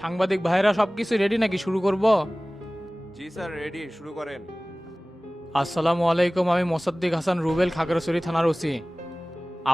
সাংবাদিক ভাইরা সব কিছু রেডি নাকি শুরু করব? জি স্যার রেডি শুরু করেন। আসসালামু আলাইকুম আমি মোসাদ্দিক হাসান রুবেল খাগড়াছড়ি থানার ওসি।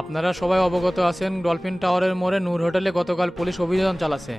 আপনারা সবাই অবগত আছেন ডলফিন টাওয়ারের মোড়ে নূর হোটেলে গতকাল পুলিশ অভিযান চালাছে।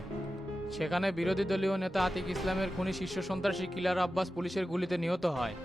সেখানে বিরোধী দলীয় নেতা আতিক ইসলামের খুনি শীর্ষ সন্ত্রাসী কিলার আব্বাস পুলিশের গুলিতে নিহত হয়।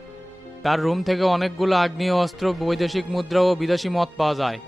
তার রুম থেকে অনেকগুলো আগ্নেয় অস্ত্র বৈদেশিক মুদ্রা ও বিদেশি মদ পাওয়া যায়।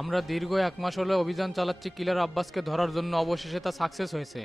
আমরা দীর্ঘ এক মাস হলে অভিযান চালাচ্ছি কিলার আব্বাসকে ধরার জন্য অবশেষে তা সাকসেস হয়েছে।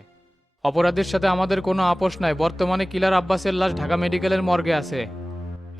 অপরাধের সাথে আমাদের কোনো আপোষ নাই। বর্তমানে কিলার আব্বাসের লাশ ঢাকা মেডিকেলের মর্গে আছে।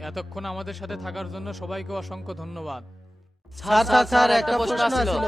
এতক্ষণ আমাদের সাথে থাকার জন্য সবাইকে অসংখ্য ধন্যবাদ। স্যার স্যার স্যার একটা প্রশ্ন ছিল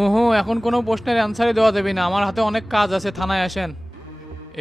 ওহো এখন কোনো প্রশ্নের অ্যান্সারই দেওয়া দেবে না। আমার হাতে অনেক কাজ আছে থানায় আসেন।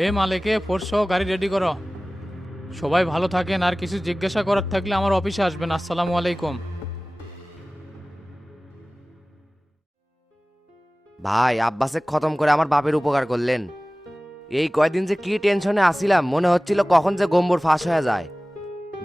এ মালিকে ফোর্স সহ গাড়ি রেডি করো। সবাই ভালো থাকেন আর কিছু জিজ্ঞাসা করার থাকলে আমার অফিসে আসবেন। আসসালামু আলাইকুম। ভাই আব্বাসে খতম করে আমার বাপের উপকার করলেন। এই কয়দিন যে কি টেনশনে আসিলাম মনে হচ্ছিল কখন যে গম্বর ফাঁস হয়ে যায়।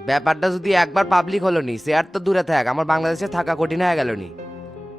ব্যাপারটা যদি একবার পাবলিক হলো নি সে আর তো দূরে থাক আমার বাংলাদেশে থাকা কঠিন হয়ে গেল নি।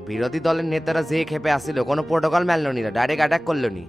বিরোধী দলের নেতারা যে খেপে আসছিল কোনো প্রোটোকল মানল নি না ডাইরেক্ট অ্যাটাক করল নি।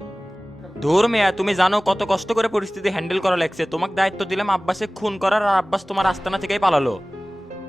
ধুর মেয়া তুমি জানো কত কষ্ট করে পরিস্থিতি হ্যান্ডেল করা লাগছে। তোমাকে দায়িত্ব দিলাম আব্বাসে খুন করার আর আব্বাস তোমার আস্তানা থেকেই পালালো।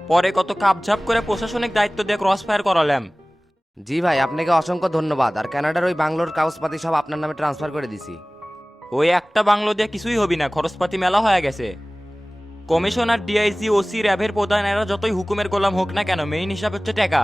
পরে কত কাপঝাপ করে প্রশাসনিক দায়িত্ব দিয়ে ক্রস ফায়ার করালাম। জি ভাই আপনাকে অসংখ্য ধন্যবাদ। আর কানাডার ওই বাংলোর কাগজপাতি সব আপনার নামে ট্রান্সফার করে দিছি। ওই একটা বাংলো দিয়ে কিছুই হবি না, খরচপাতি মেলা হয়ে গেছে। কমিশনার, ডিআইজি, ওসি, র্যাবের প্রধান এরা যতই হুকুমের গোলাম হোক না কেন মেইন হিসাব হচ্ছে টাকা।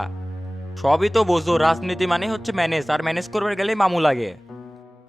সবই তো বোঝো, রাজনীতি মানে হচ্ছে ম্যানেজ আর ম্যানেজ করবার গেলেই মামু লাগে।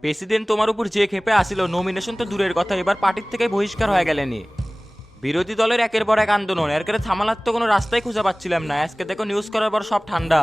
প্রেসিডেন্ট তোমার উপর যে খেপে আসিল নমিনেশন তো দূরের কথা, এবার পার্টির থেকে বহিষ্কার হয়ে গেলেনি। বিরোধী দলের একের পর এক আন্দোলন, এর করে থামালার তো কোনো রাস্তাই খুঁজে পাচ্ছিলাম না, আজকে দেখো নিউজ করার পর সব ঠান্ডা।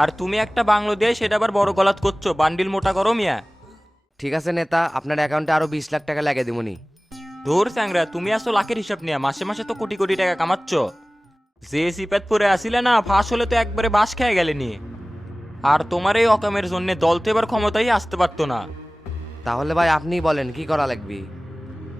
আর তুমি একটা বাংলো দিয়ে সেটা আবার বড় গলাত করছ, বান্ডিল মোটা করো মিয়া। ঠিক আছে নেতা আপনার অ্যাকাউন্টে আরও বিশ লাখ টাকা লাগিয়ে দিবনি ধর স্যাংরা তুমি আসো লাখের হিসাব নিয়ে মাসে মাসে তো কোটি কোটি টাকা কামাচ্ছ। যে সিপাত পরে আসিলে না ফাঁস হলে তো একবারে বাস খেয়ে গেলেনি। আর তোমার এই অকামের জন্য দল তো এবার ক্ষমতাই আসতে পারতো না। তাহলে ভাই আপনিই বলেন কি করা লাগবে?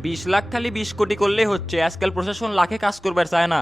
বিশ লাখ খালি বিশ কোটি করলেই হচ্ছে আজকাল প্রশাসন লাখে কাজ করবার চায় না।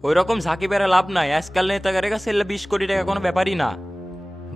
ওই রকম ঝাঁকি বেড়া লাভ নাই আজকাল নেতাগারের কাছে বিশ কোটি টাকা কোনো ব্যাপারই না।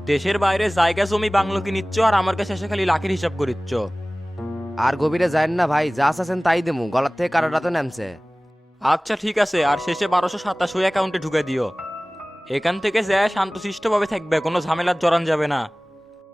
দেশের বাইরে জায়গা জমি বাংলো কিনিচ্ছ আর আমার কাছে এসে খালি লাখের হিসাব করিচ্ছ। আর গভীরে যায় না ভাই যা আছেন তাই দেবো গলার থেকে কারোটা তো নামছে। আচ্ছা ঠিক আছে আর শেষে বারোশো সাতাশ ওই অ্যাকাউন্টে ঢুকে দিও। এখান থেকে যায় শান্তশিষ্টভাবে থাকবে কোনো ঝামেলার জড়ান যাবে না।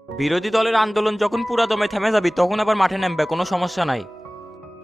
বিরোধী দলের আন্দোলন যখন পুরা দমে থেমে যাবি তখন আবার মাঠে নামবে কোনো সমস্যা নাই।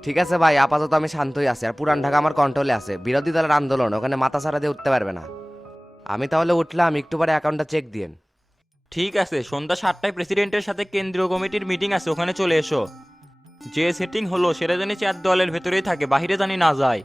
ঠিক আছে ভাই আপাতত আমি শান্তই আছি আর পুরান ঢাকা আমার কন্ট্রোলে আছে। বিরোধী দলের আন্দোলন ওখানে মাথা ছাড়া দিয়ে উঠতে পারবে না। আমি তাহলে উঠলাম একটু পরে অ্যাকাউন্টটা চেক দিয়েন। ঠিক আছে সন্ধ্যা সাতটায় প্রেসিডেন্টের সাথে কেন্দ্রীয় কমিটির মিটিং আছে ওখানে চলে এসো। যে সেটিং হলো সেটা জানি চার দলের ভেতরেই থাকে বাহিরে জানি না যায়।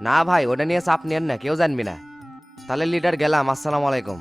না ভাই ওটা নিয়ে চাপ নেন না কেউ জানবি না। তাহলে লিডার গেলাম আসসালামু আলাইকুম।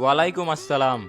ওয়ালাইকুম আসসালাম।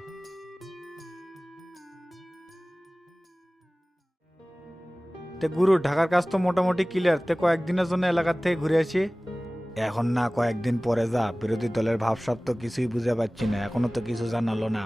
তে গুরু ঢাকার কাজ তো মোটামুটি ক্লিয়ার তে কয়েকদিনের জন্য এলাকার থেকে ঘুরে আসি। এখন না কয়েকদিন পরে যা, বিরোধী দলের ভাবসাব তো কিছুই বুঝে পাচ্ছি না, এখনও তো কিছু জানালো না।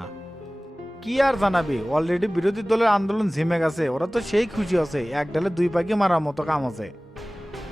কি আর জানাবি? অলরেডি বিরোধী দলের আন্দোলন ঝিমে গেছে, ওরা তো সেই খুশি আছে, এক ডালে দুই পাখি মারার মতো কাম আছে।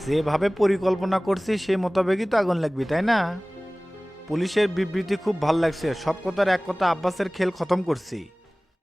যেভাবে পরিকল্পনা করছি, সেই মোতাবেকই তো আগুন লাগবি, তাই না? পুলিশের বিবৃতি খুব ভালো লাগছে, সব কথার এক কথা আব্বাসের খেল খতম করছি।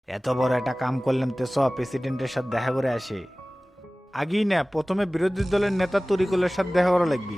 এত বড় একটা কাম করলাম তো সব প্রেসিডেন্টের সাথে দেখা করে আসে। আগেই না, প্রথমে বিরোধী দলের নেতা তরিকুলের সাথে দেখা করা লাগবে।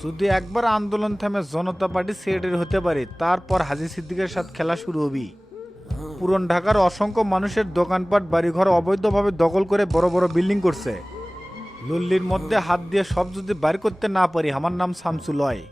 যদি একবার আন্দোলন থেমে জনতা পার্টি সেক্রেটারি হতে পারে তারপর হাজি সিদ্দিকের সাথে খেলা শুরু হবি। পুরন ঢাকার অসংখ্য মানুষের দোকানপাট বাড়িঘর অবৈধভাবে দখল করে বড় বড় বিল্ডিং করছে। লুল্লির মধ্যে হাত দিয়ে সব যদি বাইর করতে না পারি আমার নাম শামসু লয়।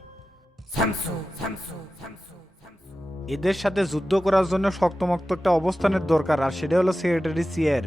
এদের সাথে যুদ্ধ করার জন্য শক্তমক্ত একটা অবস্থানের দরকার আর সেটা হলো সেক্রেটারি সিয়ের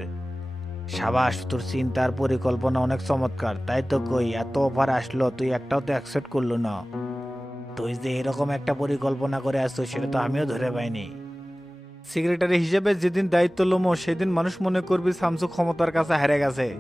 সাবাস, তোর চিন্তার পরিকল্পনা অনেক চমৎকার, তাই তো কই, এত অফার আসলো, তুই একটাও তো অ্যাকসেপ্ট করল না। তুই যে এরকম একটা পরিকল্পনা করে আসছো সেটা তো আমিও ধরে পাইনি। সেক্রেটারি হিসেবে যেদিন দায়িত্ব লমো, সেদিন মানুষ মনে করবি শামসু ক্ষমতার কাছে হেরে গেছে।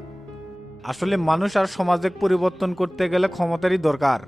আসলে মানুষ আর সমাজে পরিবর্তন করতে গেলে ক্ষমতারই দরকার।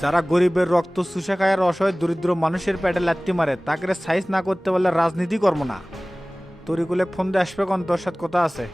যারা গরিবের রক্ত চুষে খায় আর অসহায়, দরিদ্র মানুষের পেটে লাত্তি মারে, তাকে সাইজ না করতে পারলে রাজনীতি কর্ম না। তরিকুলে ফোন দিয়ে আসবে কোন? তোর সাথে কথা আছে।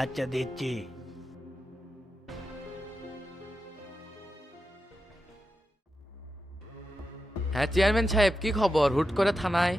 আচ্ছা দিচ্ছি। হ্যাঁ চেয়ারম্যান সাহেব কি খবর? হুট করে থানায়।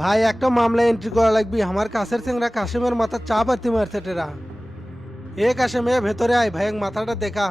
ভাই একটা মামলা এন্ট্রি করা লাগবে। আমার কাছের চেংরা কাশেমের মাথা চা পাতি মারছে টেরা। এ কাশেম এ ভেতরে আয় ভাই মাথাটা দেখা।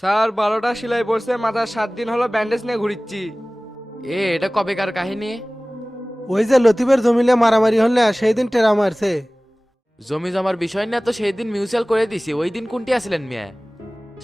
স্যার বারোটা সেলাই পড়ছে মাথার সাত দিন হলো ব্যান্ডেজ নিয়ে ঘুরিচ্ছি। এ এটা কবেকার কাহিনী? ওই যে লতিফের জমিলে মারামারি হলে সেই দিন টেরা মারছে। জমি জমার বিষয় না তো সেই দিন মিউচুয়াল করে দিছি ওই দিন কোনটি আসলেন মিয়া?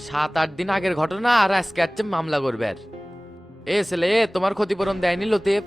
সাত আট দিন আগের ঘটনা আর আজকে আসছে মামলা করবে। আর এ ছেলে এ তোমার ক্ষতিপূরণ দেয়নি লতিফ?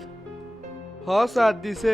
হ স্যার দিছে।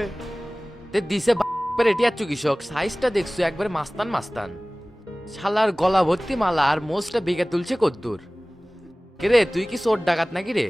তে দিছে বাপের এটি আর কৃষক সাইজটা দেখছ একবারে মাস্তান মাস্তান। শালার গলা ভর্তি মালা আর মোষটা বিঘে তুলছে কদ্দুর। কে রে তুই কি চোর ডাকাত নাকি রে?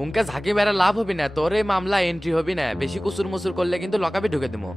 উনকে ঝাঁকি মেরা লাভ হবি না তোর এই মামলা এন্ট্রি হবি না বেশি কুসুর মুসুর করলে কিন্তু লকাবে ঢুকে দেবো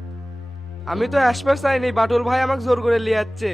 আমি তো অ্যাসপার চাইনি বাটুল ভাই আমাকে জোর করে লিয়ে যাচ্ছে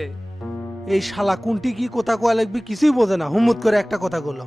এই শালা কোনটি কি কথা কোয়া লাগবি কিছুই বোঝে না হুমুত করে একটা কথা বলল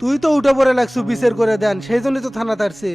তুই তো উঠে পড়ে লাগছু বিচার করে দেন সেই জন্যই তো থানা তারছে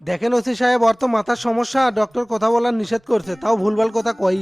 দেখেন ওসি সাহেব অর্থ মাথার সমস্যা ডক্টর কথা বলার নিষেধ করছে তাও ভুলভাল কথা কই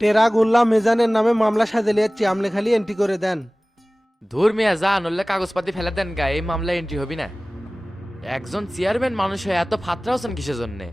টেরা গোল্লা মেজানের নামে মামলা সাজে লিয়াচ্ছি আমলে খালি এন্ট্রি করে দেন। ধুর মিয়া যা নলে কাগজপাতি ফেলে দেন গা এই মামলা এন্ট্রি হবি না। একজন চেয়ারম্যান মানুষ হয়ে এত ফাত্রা হচ্ছেন কিসের জন্যে?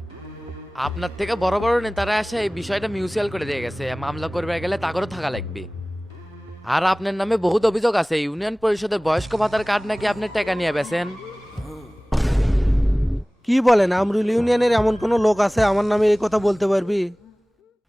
আপনার থেকে বড় বড় নেতারা এসে এই বিষয়টা মিউচুয়াল করে দিয়ে গেছে মামলা করবে গেলে তাগরও থাকা লাগবে। আর আপনার নামে বহুত অভিযোগ আছে ইউনিয়ন পরিষদের বয়স্ক ভাতার কার্ড নাকি আপনি টাকা নিয়ে বেছেন কি বলেন আমরুল ইউনিয়নের এমন কোনো লোক আছে? আমার নামে এই কথা বলতে পারবি?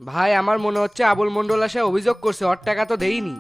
ভাই আমার মনে হচ্ছে আবুল মন্ডল আসে অভিযোগ করছে ওর টাকা তো দেইনি।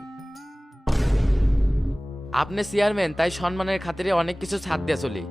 আপনি চেয়ারম্যান তাই সম্মানের খাতিরে অনেক কিছু ছাড় দিয়ে চলি।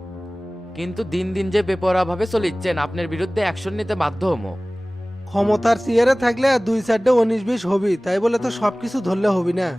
কিন্তু দিন দিন যে বেপরোয়াভাবে চলিচ্ছেন আপনার বিরুদ্ধে অ্যাকশন নিতে বাধ্য হমো। ক্ষমতার চেয়ারে থাকলে দুই সাইডে উনিশ বিশ হবি তাই বলে তো সব কিছু ধরলে হবি না।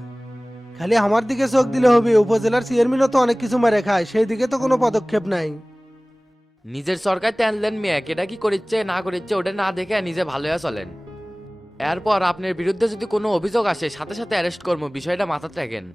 খালি আমার দিকে চোখ দিলে হবি উপজেলার চেয়ারম্যানও তো অনেক কিছু মেরে খায় সেই দিকে তো কোনো পদক্ষেপ নাই। নিজের সরকার টানলেন মেয়ে কেটা কি করিচ্ছে না করিচ্ছে ওটা না দেখে নিজে ভালো হয়ে চলেন। এরপর আপনার বিরুদ্ধে যদি কোনো অভিযোগ আসে সাথে সাথে অ্যারেস্ট করব বিষয়টা মাথাতে রাখেন।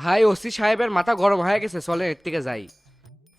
ভাই ওসি সাহেবের মাথা গরম হয়ে গেছে চলে এর থেকে যাই।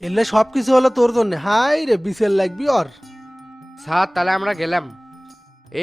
এলে সব কিছু হলো তোর জন্য। হাই রে বিসেল লাগবি আর স্যার তাহলে আমরা গেলাম।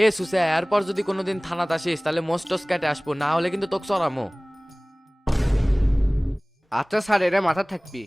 এ সুসে এরপর যদি কোনোদিন থানাতে আসিস তাহলে মোস্টস কেটে আসব না হলে কিন্তু তোকে চড়ামো। আচ্ছা স্যার এরা মাথা থাকবি।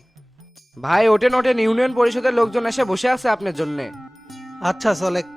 ভাই ওটেন ওটেন ইউনিয়ন পরিষদের লোকজন এসে বসে আছে আপনার জন্যে। আচ্ছা চলেক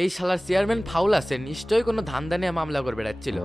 এই শালার চেয়ারম্যান ফাউল আছে নিশ্চয়ই কোনো ধান্দা নিয়ে মামলা করে বেড়াচ্ছিল।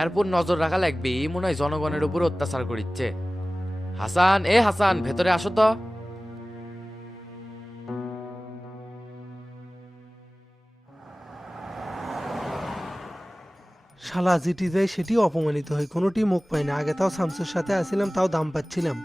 এরপর নজর রাখা লাগবে এই মনে হয় জনগণের উপর অত্যাচার করিচ্ছে। হাসান এ হাসান ভেতরে আসো তো। শালা যেটি যায় সেটি অপমানিত হয়। কোনোটি মুখ পায় না। আগে তাও শামসুর সাথে আসছিলাম তাও দাম পাচ্ছিলাম।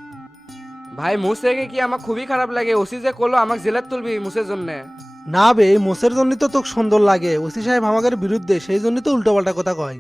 ভাই মুসেকে কি আমার খুবই খারাপ লাগে? ওসি যে করল আমাকে জেলার তুলবি মুসের জন্যে। না বে এই মোষের জন্যই তো তোকে সুন্দর লাগে। ওসি সাহেব আমাদের বিরুদ্ধে সেই জন্যই তো উল্টো পাল্টা কথা কয়।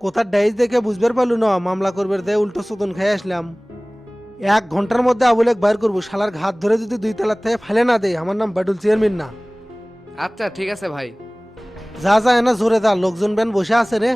কোথার ডাইস দেখে বুঝবার পারলু না মামলা করবে দে উল্টো সুতন খেয়ে আসলাম। এক ঘণ্টার মধ্যে আবুলেক বাইর করব শালার ঘাত ধরে যদি দুই তলার থেকে ফেলে না দেয় আমার নাম বাডুল চেয়ারম্যান না। আচ্ছা ঠিক আছে ভাই। যা যা এনা জোরে যা লোকজন ব্যান বসে আছে রে।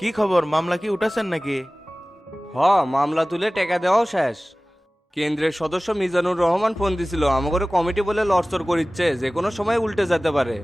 কি খবর মামলা কি উঠাছেন নাকি? হ মামলা তুলে টেকা দেওয়াও শেষ। কেন্দ্রের সদস্য মিজানুর রহমান ফোন দিছিল আমাকে কমিটি বলে লড়চড় করিচ্ছে যে কোনো সময় উল্টে যেতে পারে।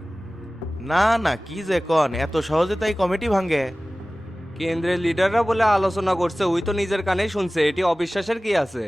না না কি যে কন এত সহজে তাই কমিটি ভাঙ্গে কেন্দ্রের লিডাররা বলে আলোচনা করছে ওই তো নিজের কানেই শুনছে এটি অবিশ্বাসের কি আছে?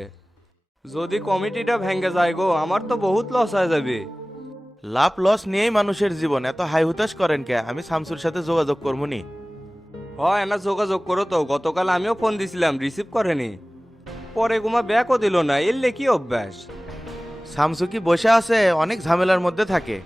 যদি কমিটিটা ভেঙে যায় গো আমার তো বহুত লস হয়ে যাবে। লাভ লস নিয়েই মানুষের জীবন এত হাই হুতাশ করেন কে? আমি শামসুর সাথে যোগাযোগ করবনি হ এনা যোগাযোগ করো তো। গতকাল আমিও ফোন দিছিলাম রিসিভ করেনি। পরে গুমা ব্যাকও দিল না এলে কি অভ্যাস? শামসু কি বসে আছে? অনেক ঝামেলার মধ্যে থাকে।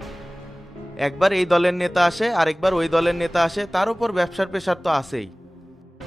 একবার এই দলের নেতা আসে আরেকবার ওই দলের নেতা আসে তার উপর ব্যবসার পেশার তো আছেই।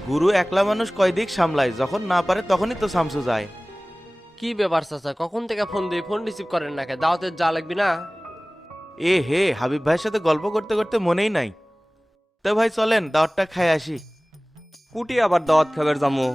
গুরু একলা মানুষ কয় দিক সামলায় যখন না পারে তখনই তো শামসু যায়। কি ব্যাপার চাচা কখন থেকে ফোন দিই? ফোন রিসিভ করেন না কে দাওয়াতের যা লাগবে না? এ হে হাবিব ভাইয়ের সাথে গল্প করতে করতে মনেই নাই। তো ভাই চলেন দাওয়াতটা খাই আসি। কুটি আবার দাওয়াত খাবার জামো।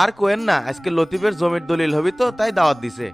আর কোয়েন না আজকে লতিফের জমির দলিল হবি তো তাই দাওয়াত দিছে।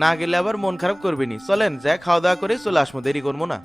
না গেলে আবার মন খারাপ করবিনি। চলেন যা খাওয়া দাওয়া করে চলে আসব দেরি করব না।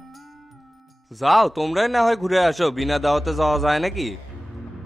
যাও তোমরাই না হয় ঘুরে আসো বিনা দাওয়াতে যাওয়া যায় নাকি?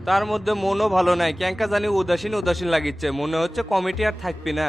তার মধ্যে মনও ভালো নাই ক্যাঙ্কা জানি উদাসীন উদাসীন লাগিচ্ছে মনে হচ্ছে কমিটি আর থাকবি না।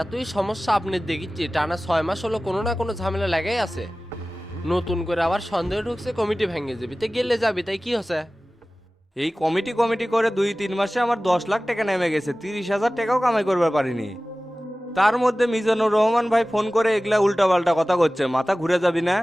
এতই সমস্যা আপনি দেখিচ্ছি টানা ছয় মাস হলো কোনো না কোনো ঝামেলা লাগাই আছে। নতুন করে আবার সন্দেহ ঢুকছে কমিটি ভেঙে যাবি। তে গেলে যাবি তাই কি হচ্ছে? এই কমিটি কমিটি করে দুই তিন মাসে আমার দশ লাখ টাকা নেমে গেছে তিরিশ হাজার টাকাও কামাই করতে পারিনি। তার মধ্যে মিজানুর রহমান ভাই ফোন করে এগুলা উল্টাপাল্টা কথা করছে মাথা ঘুরে যাবি না?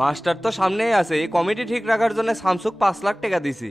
মাস্টার তো সামনেই আছে এই কমিটি ঠিক রাখার জন্য স্যামসুং পাঁচ লাখ টাকা দিছি।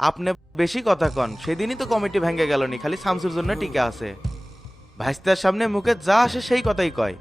আপনি বেশি কথা কন সেদিনই তো কমিটি ভেঙে গেল নি খালি শামসুর জন্য টিকা আছে। ভাইস্তার সামনে মুখে যা আসে সেই কথাই কয়।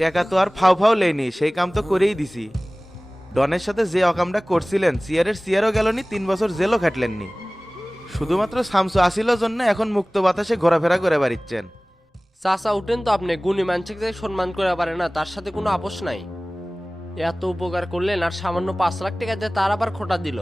টাকা তো আর ফাও ফাও লেনি সেই কাম তো করেই দিছি। ডনের সাথে যে অকামটা করছিলেন সিয়ারের সিয়ারও গেলনি তিন বছর জেলও খাটলেননি। শুধুমাত্র শামসু আসিল জন্য এখন মুক্ত বাতাসে ঘোরাফেরা করে বাড়িচ্ছেন। চাচা উঠেন তো আপনি গুণী মানুষকে যে সম্মান করে পারে না তার সাথে কোনো আপোষ নাই। এত উপকার করলেন আর সামান্য পাঁচ লাখ টাকা দিয়ে তার আবার খোটা দিল।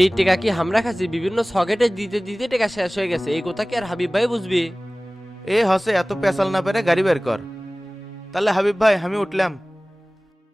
এই টাকা কি আমরা খাচ্ছি? বিভিন্ন সকেটে দিতে দিতে টাকা শেষ হয়ে গেছে এই কথা কি আর হাবিব ভাই বুঝবি? এ হসে এত পেশাল না পেরে গাড়ি বের কর। তাহলে হাবিব ভাই আমি উঠলাম।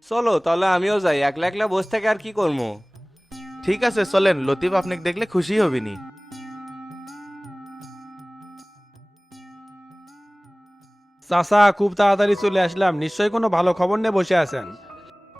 চলো তাহলে আমিও যাই। একলা একলা বসে থেকে আর কি করব? ঠিক আছে চলেন। লতিফ আপনাকে দেখলে খুশি হবিনি। চাচা খুব তাড়াতাড়ি চলে আসলাম। নিশ্চয়ই কোনো ভালো খবর নিয়ে বসে আছেন।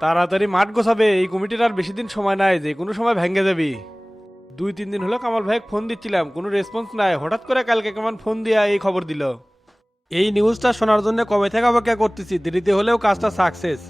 তাড়াতাড়ি মাঠ গোছাবে। এই কমিটির আর বেশি দিন সময় নাই। যে কোনো সময় ভেঙে যাবি। দুই তিন দিন হলো কামাল ভাই ফোন দিচ্ছিলাম। কোনো রেসপন্স নাই। হঠাৎ করে কালকে কেমন ফোন দিয়া এই খবর দিল। এই নিউজটা শোনার জন্য কবে থেকে অপেক্ষা করতেছি? দেরিতে হলেও কাজটা সাকসেস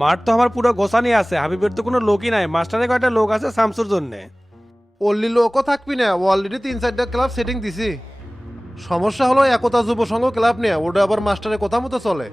মাঠ তো আমার পুরো গোসানি আছে হাবিবের তো কোনো লোকই নাই। মাস্টারে কয়টা লোক আছে শামসুর জন্যে? অল্লি লোকও থাকবি না অলরেডি তিন চারটা ক্লাব সেটিং দিছি। সমস্যা হলো একতা যুব সংঘ ক্লাব নিয়ে ওটা আবার মাস্টারের কথা মতো চলে।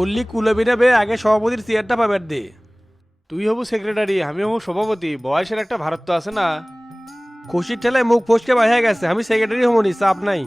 অল্লি কুলবিরা বে আগে সভাপতির চেয়ারটা পাবার দে। তুই হবু সেক্রেটারি আমি হবু সভাপতি বয়সের একটা ভারত তো আছে না? খুশির ঠেলায় মুখ ফসকে বাহিয়া গেছে আমি সেক্রেটারি হবনি চাপ নাই।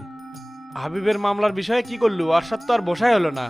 হাবিবের মামলার বিষয়ে কি করলু? আর তো আর বসাই হলো না।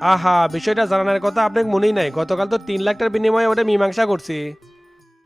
আহা, বিষয়টা জানানোর কথা আপনাকে মনেই নাই। গতকাল তো তিন লাখ টাকার বিনিময়ে ওটা মীমাংসা করছি।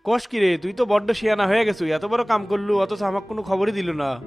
কষ কি রে, তুই তো বড্ড শিয়ানা হয়ে গেছু। এত বড় কাম করলু, অথচ আমাকে কোনো খবরই দিল না।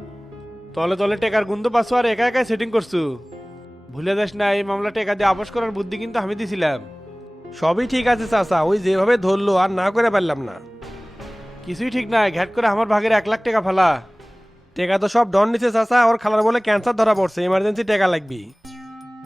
তলে তলে টেকার গুন্দ পাচ্ছ আর একা একাই সেটিং করছু। ভুলে যাস না, এই মামলা টেকা দিয়ে আপোষ করার বুদ্ধি কিন্তু আমি দিছিলাম। সবই ঠিক আছে, চাচা। ওই যেভাবে ধরলো, আর না করে পারলাম না। কিছুই ঠিক নাই। ঘ্যাট করে আমার ভাগের এক লাখ টাকা ফেলা। টেকা তো সব ডন নিছে চাচা, ওর খালার বলে ক্যান্সার ধরা পড়ছে ইমার্জেন্সি টাকা লাগবি।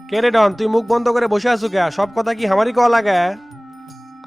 কে রে ডন, তুই মুখ বন্ধ করে বসে আছো কে? সব কথা কি আমারই কওয়া লাগে?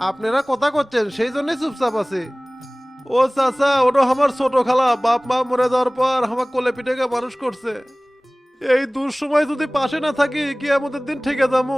আপনারা কথা করছেন সেই জন্যই চুপচাপ আছে। ও চাচা, ওটা আমার ছোট খালা, বাপ মা মরে যাওয়ার পর আমার কোলে পিঠেকে মানুষ করছে। এই দূর সময় যদি পাশে না থাকি কি আমাদের দিন ঠেকে যাব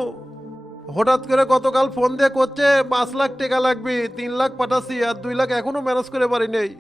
হঠাৎ করে গতকাল ফোন দিয়ে করছে পাঁচ লাখ টাকা লাগবে, তিন লাখ পাঠাচ্ছি, আর দুই লাখ এখনও ম্যানেজ করে পারি নেই।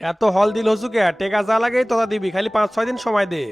এত হল দিল হসু কে টেকা যা লাগে তোরা দিবি খালি পাঁচ ছয় দিন সময় দে।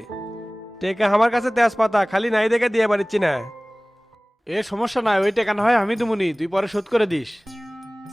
টেকা আমার কাছে তেজপাতা খালি নাই দেখে দিয়ে পারিচ্ছি না। এ সমস্যা নাই ওই টেকা না হয় আমি দুমুনি তুই পরে শোধ করে দিস।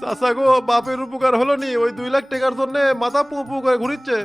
চাচা গো বাপের উপকার হলো নি ওই দুই লাখ টাকার জন্য মাথা পু পু করে ঘুরিচ্ছে।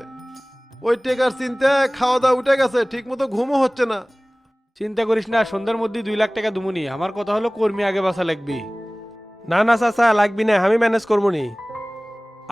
ওই টেকার চিন্তায় খাওয়া দাওয়া উঠে গেছে ঠিক মতো ঘুমও হচ্ছে না। চিন্তা করিস না সন্ধ্যার মধ্যে দুই লাখ টাকা দুমুনি আমার কথা হলো কর্মী আগে বাসা লাগবি। না না চাচা লাগবি না আমি ম্যানেজ করব নি।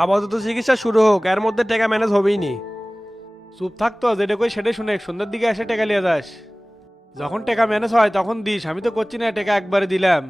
আপাতত চিকিৎসা শুরু হোক এর মধ্যে টাকা ম্যানেজ হবেই নি। চুপ থাকতো যেটা কই সেটাই শুনে সন্ধ্যার দিকে এসে টাকা লিয়ে যাস। যখন টাকা ম্যানেজ হয় তখন দিস আমি তো করছি না টাকা একবারে দিলাম।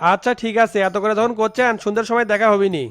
আচ্ছা ঠিক আছে এত করে যখন করছেন সন্ধ্যার সময় দেখা হবে নি।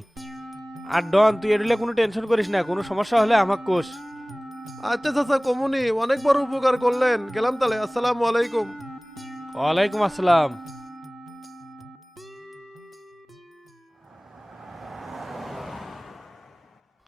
আর ডন তুই এড়লে কোনো টেনশন করিস না কোনো সমস্যা হলে আমাকে কোষ আচ্ছা চাচা কমুনি অনেক বড় উপকার করলেন। গেলাম তাহলে আসসালামু আলাইকুম। ওয়ালাইকুম আসসালাম।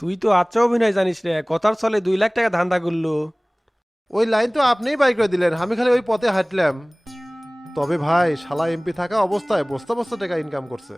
তুই তো আচ্ছা অভিনয় জানিস রে, কথার চলে দুই লাখ টাকা ধান্দা করল। ওই লাইন তো আপনিই বাই করে দিলেন, আমি খালি ওই পথে হাঁটলাম। তবে ভাই, শালা এমপি থাকা অবস্থায় বস্তা বস্তা টাকা ইনকাম করছে।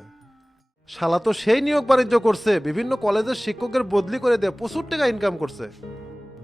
শালা তো সেই নিয়োগ বাণিজ্য করছে, বিভিন্ন কলেজের শিক্ষকের বদলি করে দিয়ে প্রচুর টাকা ইনকাম করছে।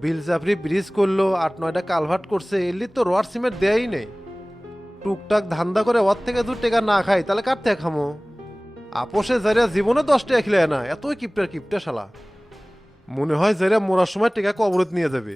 বিল চাপড়ি ব্রিজ করল, আট নয়টা কালভার্ট করছে, এলি তো রড সিমেন্ট দেয়াই নেই। টুকটাক ধান্দা করে ওর থেকে দু টাকা না খাই, তাহলে কার থেকে খামো? আপোষে যারা জীবনে দশ টাকা খেলে না, এতই কিপটার কিপটা শালা। মনে হয় যারা মরার সময় টাকা কবরত নিয়ে যাবে।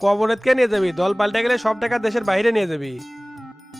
কবরেত কে নিয়ে যাবি? দল পাল্টে গেলে সব টাকা দেশের বাইরে নিয়ে যাবি।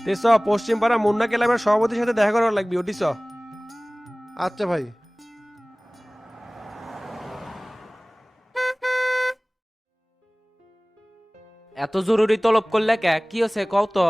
তে চ পশ্চিম পাড়া মুন্না ক্লাবের সভাপতির সাথে দেখা করার লাগবি ওটি চ। আচ্ছা ভাই। এত জরুরি তলব করলে কে? কি হচ্ছে কও তো।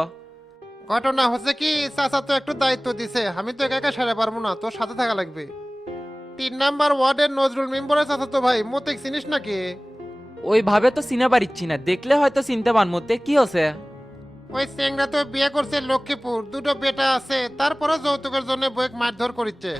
ঘটনা হচ্ছে কি চাচা তো একটু দায়িত্ব দিছে আমি তো একা একা সারে পারব না তোর সাথে থাকা লাগবে। তিন নাম্বার ওয়ার্ডের নজরুল মেম্বারের চাচা তো ভাই মোতেক চিনিস নাকি? ওইভাবে তো চিনে পারিচ্ছি না দেখলে হয়তো চিনতে পারব তে কি হচ্ছে ওই চেংরা তো বিয়ে করছে লক্ষ্মীপুর দুটো বেটা আছে তারপরে যৌতুকের জন্য বইক মারধর করিচ্ছে।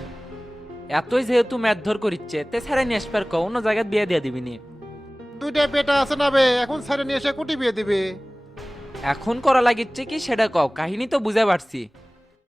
এতই যেহেতু ম্যাথর করিচ্ছে তে ছাড়া নিয়ে আসবার কও অন্য জায়গায় বিয়ে দিয়ে দিবিনি দুইটা বেটা আছে না বে এখন ছেড়ে নিয়ে এসে কুটি বিয়ে দিবে। এখন করা লাগিচ্ছে কি সেটা কও কাহিনী তো বুঝে পারছি।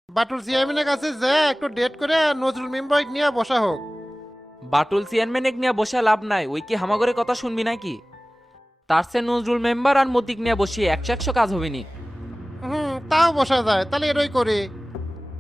বাটুল চেয়ারম্যানের কাছে যা একটু ডেট করে নজরুল মেম্বার নিয়ে বসা হোক। বাটুল চেয়ারম্যান এক নিয়ে বসে লাভ নাই ওই কি হামাগরে কথা শুনবি নাকি? তার সে নজরুল মেম্বার আর মতিক নিয়ে বসিয়ে একশো একশো কাজ হবে নি। হুম তাও বসা যায় তাহলে এরই করে।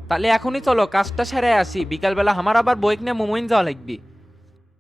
তাহলে এখনই চলো কাজটা সেরে আসি বিকালবেলা আমার আবার বইক নিয়ে মোমইন যাওয়া লাগবি।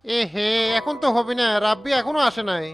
এ হে এখন তো হবে না রাব্বি এখনও আসে নাই।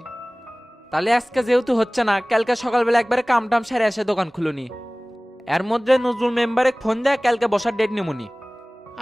তাহলে আজকে যেহেতু হচ্ছে না কালকে সকালবেলা একবারে কাম টাম সেরে এসে দোকান খুলুনি। এর মধ্যে নজরুল মেম্বারে ফোন দেয় কালকে বসার ডেট নিমুনি।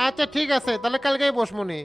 আচ্ছা ঠিক আছে তাহলে কালকেই বসমুনি।